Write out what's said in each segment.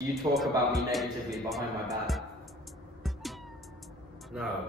You talk about me negatively behind my back. No.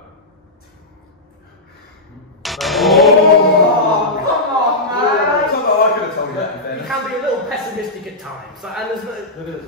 Oh, come on, man! Come on, I could have told you that You can be a little pessimistic at times. Like, and there's no. It is.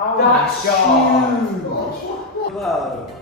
Oh That's my god! huge. Wow.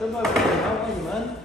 Don't know how are you, man?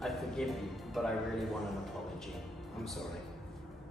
I forgive you, but I really want an apology. I'm sorry.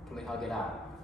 Can we hug it out?